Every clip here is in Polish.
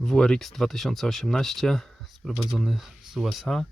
WRX 2018 sprowadzony z USA.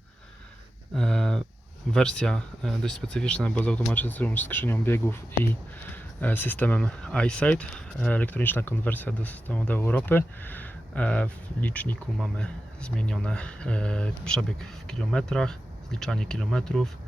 E, wersja e, dość specyficzna, bo z automatyczną skrzynią biegów i e, systemem iSight. E, elektroniczna konwersja do systemu do Europy. W liczniku mamy zmienione przebieg w kilometrach, zliczanie kilometrów,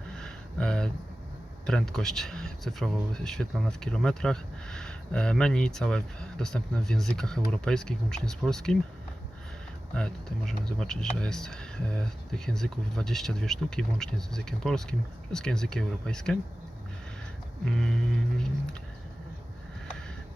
prędkość cyfrowo wyświetlana w kilometrach. Menu całe dostępne w językach europejskich, łącznie z polskim. E, Tutaj możemy zobaczyć, że jest e, tych języków 22 sztuki, włącznie z językiem polskim, wszystkie języki europejskie. Mm.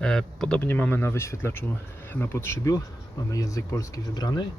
E, Podobnie mamy na wyświetlaczu na podszybiu. Mamy język polski wybrany.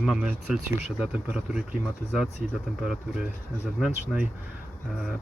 Mamy Celsjusze dla temperatury klimatyzacji, dla temperatury zewnętrznej.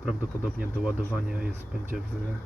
Prawdopodobnie do ładowania jest, będzie w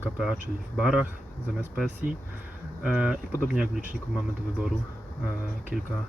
KPA, czyli w barach zamiast PSI. E, I podobnie jak w liczniku mamy do wyboru e, kilka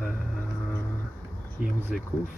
e, języków.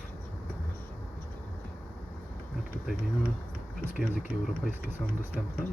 Jak tutaj wiemy, wszystkie języki europejskie są dostępne.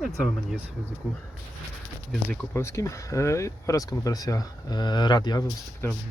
No i całe menu jest w języku, w języku polskim oraz konwersja radia, która mm,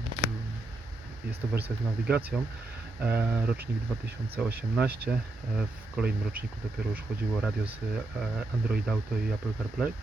jest to wersja z nawigacją. E, rocznik 2018. E, w kolejnym roczniku dopiero już chodziło radio z e, Android Auto i Apple CarPlay.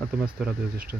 Natomiast to radio jest jeszcze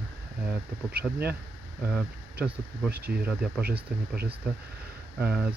to poprzednie. Częstotliwości radia parzyste, nieparzyste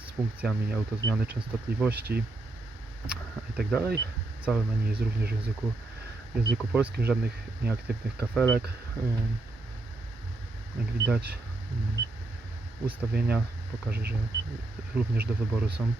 z funkcjami autozmiany częstotliwości itd. Całe menu jest również w języku, w języku polskim, żadnych nieaktywnych kafelek. Jak widać, ym, ustawienia pokażę, że również do wyboru są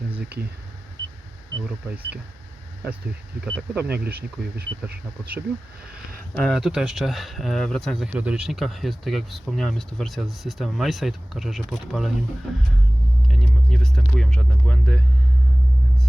języki europejskie. Jest tu ich kilka, tak podobnie jak liczniku i wyświetlaczu na potrzebiu. E, tutaj jeszcze e, wracając na chwilę do licznika, jest, tak jak wspomniałem, jest to wersja z systemem iSight. Pokażę, że po odpaleniu nie, nie występują żadne błędy, więc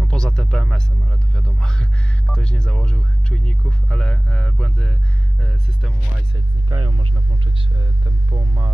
no poza TPMS-em, ale to wiadomo, ktoś nie założył czujników, ale e, błędy e, systemu iSight znikają. Można włączyć e,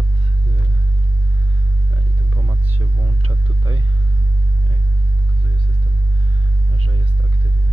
tempomat. I tempomat się włącza tutaj. Pokazuje system, że jest aktywny.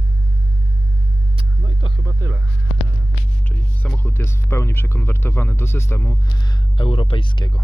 No i to chyba tyle. E, Czyli samochód jest w pełni przekonwertowany do systemu europejskiego.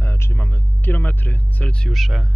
E, Czyli mamy kilometry, Celsjusze,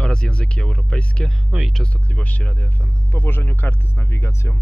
oraz języki europejskie, no i częstotliwości radia FM. Po włożeniu karty z nawigacją,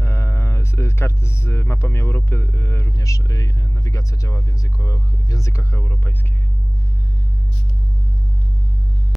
e, z, karty z mapami Europy, e, również e, nawigacja działa w, języku, w językach europejskich.